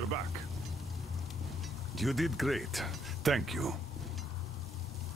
you're back. You did great. Thank you.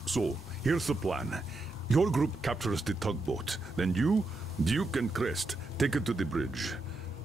So, here's the plan. Your group captures the tugboat. Then you, Duke, and Krest take it to the bridge.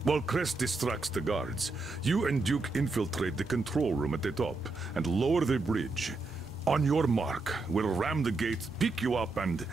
While Krest distracts the guards, you and Duke infiltrate the control room at the top and lower the bridge. On your mark, we'll ram the gates, pick you up, and...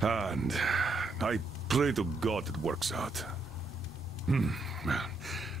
And... I pray to God it works out. Hmm.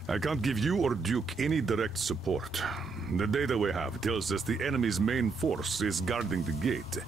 I can't give you or Duke any direct support. The data we have tells us the enemy's main force is guarding the gate.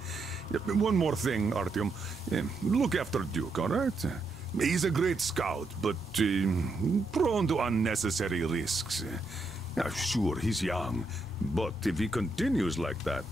One more thing, Artyom. Look after Duke, all right? He's a great scout, but uh, prone to unnecessary risks. Uh, sure, he's young, but if he continues like that,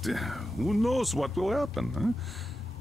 who knows what will happen, huh?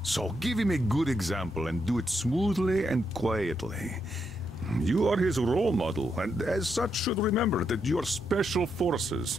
So give him a good example and do it smoothly and quietly. You are his role model, and as such should remember that you're special forces,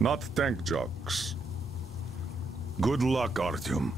not tank jocks. Good luck, Artyom.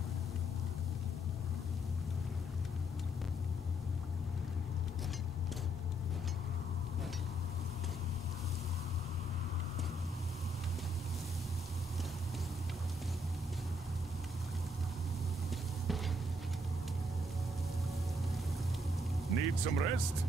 Need some rest?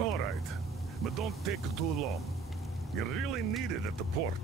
All right. But don't take too long. You really need it at the port.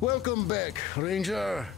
Welcome back, Ranger.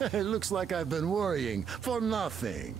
It looks like I've been worrying for nothing.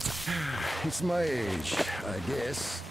It's my age, I guess.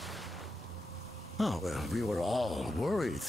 Oh, well, we were all worried.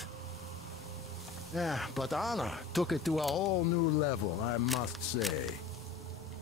Yeah, but Anna took it to a whole new level, I must say.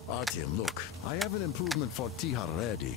Artyom, look, I have an improvement for Tikhar ready.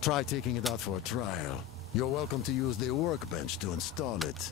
Try taking it out for a trial. You're welcome to use the workbench to install it.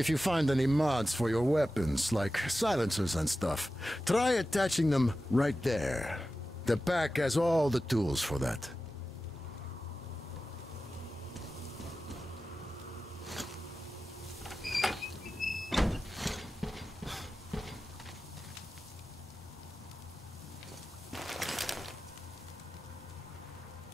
If you find any mods for your weapons, like silencers and stuff, try attaching them right there. The pack has all the tools for that.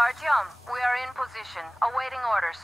Artyom, we are in position, awaiting orders.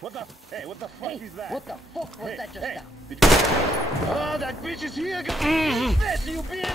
What the? Hey, what the fuck Hey, is that? what the fuck was Hey, that just hey, now? did you... Oh, that bitch is here! Get mm-hmm. this, you bitch!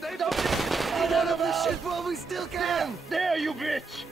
They don't Get out of this shit while we still can! There, you bitch!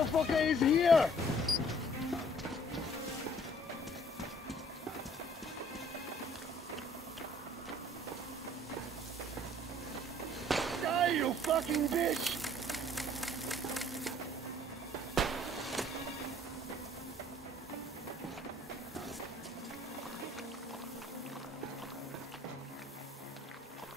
Motherfucker is here!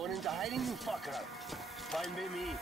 Going into hiding, you fucker. Fine by me.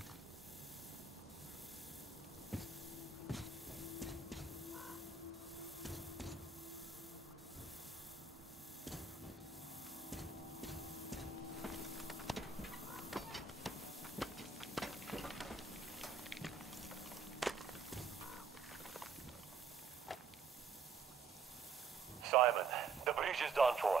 Simon, the bridge is done for.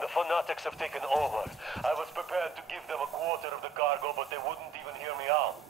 The fanatics have taken over. I was prepared to give them a quarter of the cargo, but they wouldn't even hear me out.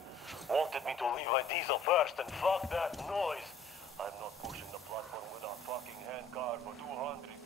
Wanted me to leave my diesel first, and fuck that noise. I'm not pushing the platform with a fucking handcar for 200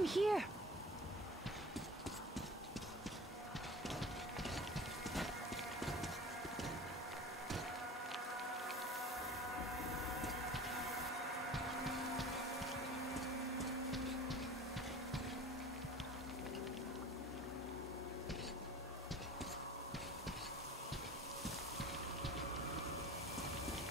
I'm here.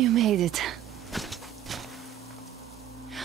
You made it.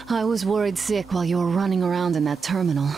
I was worried sick while you were running around in that terminal.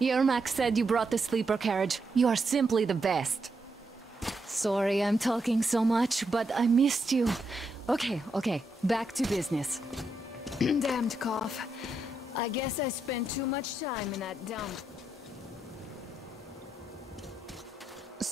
Yermak said you brought the sleeper carriage. You are simply the best. Sorry I'm talking so much, but I missed you. Okay, okay, back to business. Damned cough. I guess I spent too much time in that dump.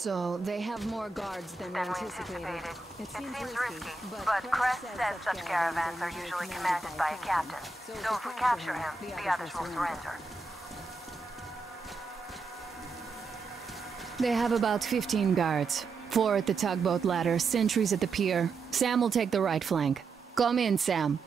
So, they have more guards than, Than we we anticipated. anticipated. It It seems, seems risky, risky, but, but Krest Krest says such caravans are usually commanded by a captain. So if we capture him, the others will surrender. They have about 15 guards. Four at the tugboat ladder, sentries at the pier. Sam will take the right flank. Come in, Sam.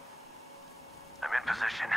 I'm in position.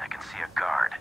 I can see a guard.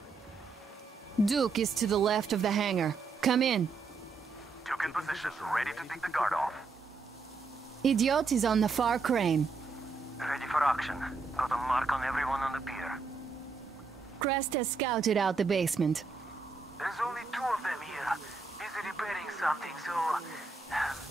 Duke is to the left of the hangar. Come in. In position, ready to take the guard off. Idiot is on the far crane. Ready for action. Got a mark on everyone on the pier. Krest has scouted out the basement. There's only two of them here. Busy repairing something, so...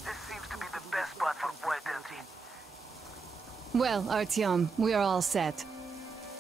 This seems to be the best spot for quiet entry. Well, Artyom, we are all set.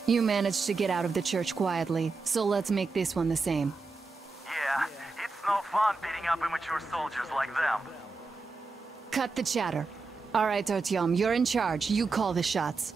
You managed to get out of the church quietly, so let's make this one the same. No fun beating up immature soldiers like them. Cut the chatter. All right, Artyom, you're in charge. You call the shots.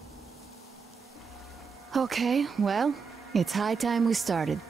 Okay, well, it's high time we started.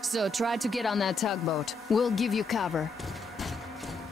So try to get on that tugboat. We'll give you cover.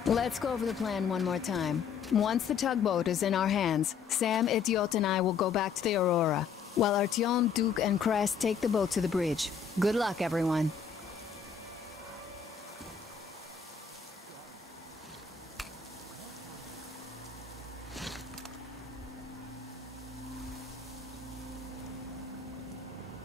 Let's go over the plan one more time. Once the tugboat is in our hands, Sam, Idiot, and I will go back to the Aurora, while Artyom, Duke, and Krest take the boat to the bridge. Good luck, everyone.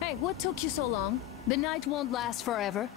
Hey, took you so long? The night won't last forever.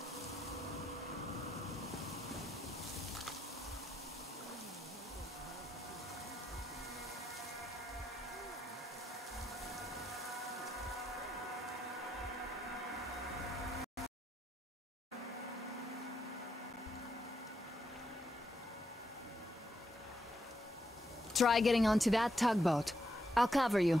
Try getting onto that tugboat. I'll cover you.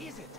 Is it?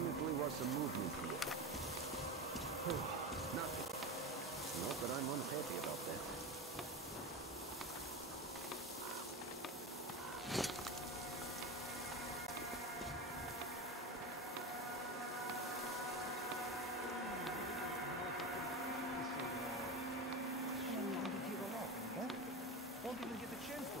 even get the chance to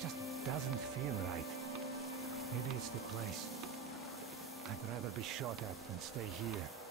just doesn't feel right. Maybe it's the place. I'd rather be shot at than stay here.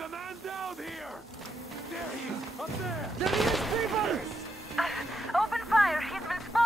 The man down here! There he is! Up there! There he is, people! Uh, open fire! He's been spotted!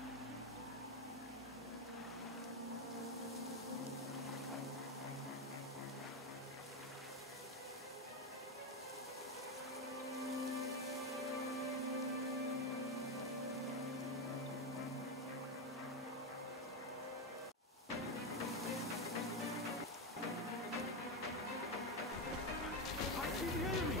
can hear me!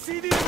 see the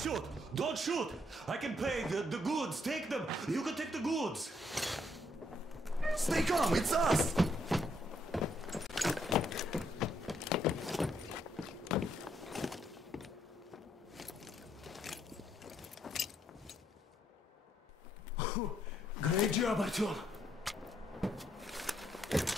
shoot! Don't shoot! I can pay the, the goods. Take them. You can take the goods. Stay calm, it's us! Great job, Artyom.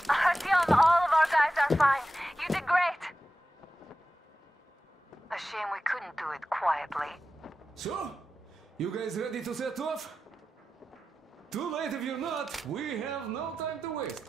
Artyom, all of our guys are fine. You did great. A shame we couldn't do it quietly. So, you guys ready to set off? Too late if you're not. We have no time to waste.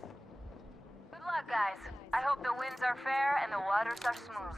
Good luck, guys. I hope the winds are fair and the waters are smooth.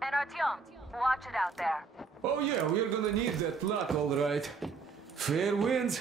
And Artyom, watch it out there. Oh yeah, we're gonna need that luck, all right. Fair winds.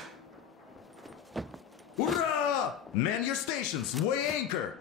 Hurrah! Man your stations, weigh anchor!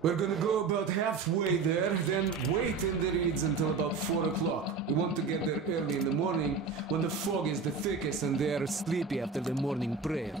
We're gonna go about halfway there, then wait in the reeds until about 4 o'clock. We want to get there early in the morning when the fog is the thickest and they are sleepy after the morning prayer.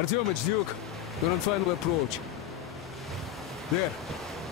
Artyomich, Duke, we're on final approach. There.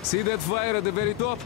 See that fire at the very top?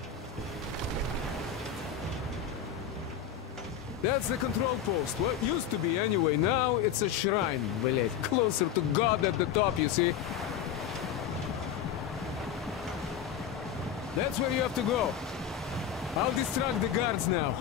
That's the control post. What used to be anyway. Now it's a shrine, блять. Closer to God at the top, you see? That's where you have to go. I'll distract the guards now.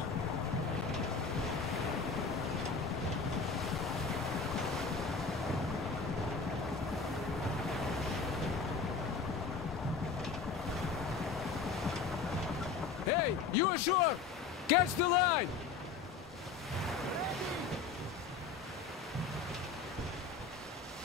Catch the line!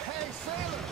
Hey, sailor!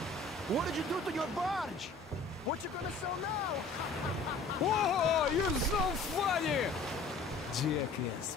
What did you do to your barge? What you gonna sell now? Whoa, you're so funny! Jackass,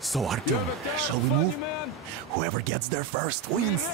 So, Artyom, shall we move? Man? Whoever gets there first wins.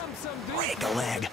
Break a leg!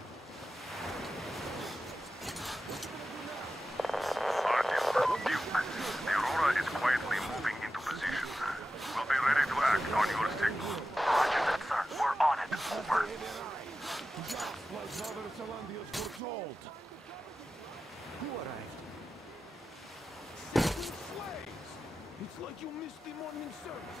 You missed the morning service.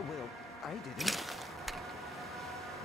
Well, I didn't.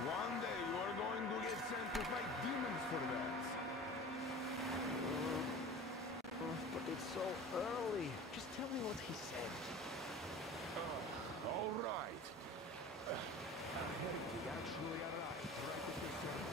One day you are going to get sent to fight demons for that. Uh, but it's so early. Just tell me what he said. all right. A heretic actually arrived right at this time.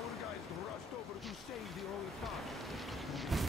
Our guys rushed over to save the Holy Father.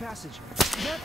Passage. That...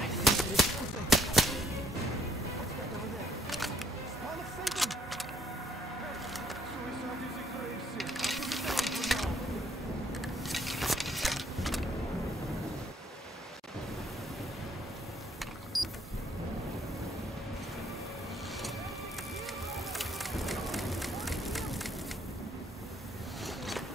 I think there's something.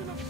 Absolution of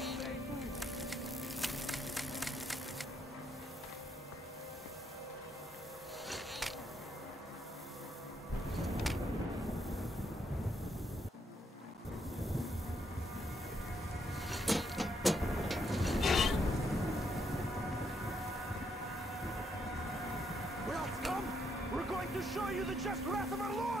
the just wrath of our Lord!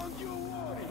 Will, don't you worry.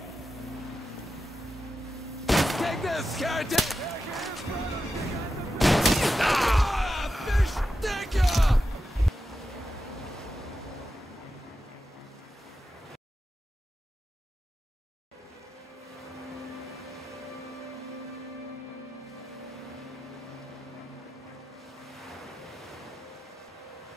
Take this, caretaker!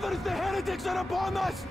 Brothers, the heretics are upon us!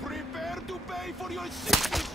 Prepare to pay for your sins!